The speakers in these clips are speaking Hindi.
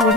रात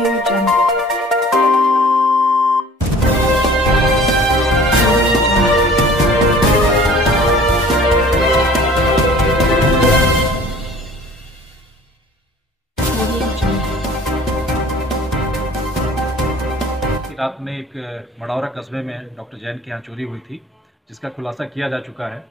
में एक मड़ौरा कस्बे में डॉक्टर जैन के यहाँ चोरी हुई थी, जिसका खुलासा किया जा चुका है।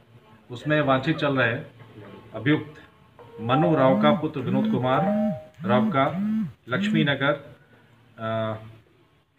उसमें वांछित चल रहे अभियुक्त मनु, राव का पुत्र विनोद कुमार, राव का लक्ष्मी नगर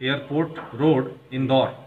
एयरपोर्ट रोड, इंदौर।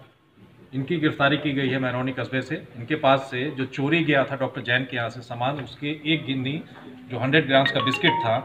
इनकी गिरफ्तारी की गई है मैनौनी कस्बे से। इनके पास से जो चोरी गया था डॉक्टर जैन के यहाँ से सामान, उसके एक गिन्नी, जो 100 ग्राम्स का बिस्किट था,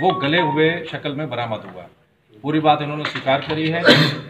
वो गले हुए शक्ल में बरामद हुआ। पूरी बात इन्होंने स्वीकार करी है।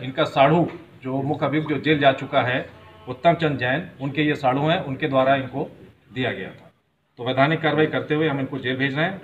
इनका साढ़ू, जो मुख्य अभियुक्त जो जेल जा चुका है, उत्तम चंद जैन, उनके ये साढ़ू हैं, उनके द्वारा इनको दिया गया था। तो वैधानिक कार्रवाई करते हुए हम इनको जेल भेज रहे हैं।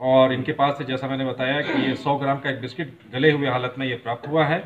और इनके पास से जैसा मैंने बताया कि ये 100 ग्राम का एक बिस्किट गले हुए हालत में ये प्राप्त हुआ है।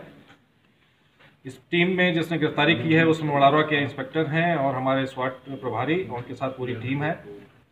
इस टीम में जिसने गिरफ्तारी की है उसमें वड़ारवा के इंस्पेक्टर हैं और हमारे स्वाट प्रभारी और उनके साथ पूरी टीम है।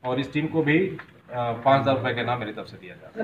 और इस टीम को भी पाँच हज़ार रुपये का इनाम मेरी तरफ़ से दिया जाता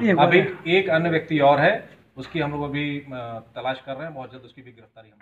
है। अभी एक अन्य व्यक्ति और है उसकी हम लोग अभी तलाश कर रहे हैं। बहुत जल्द उसकी भी गिरफ्तारी हम।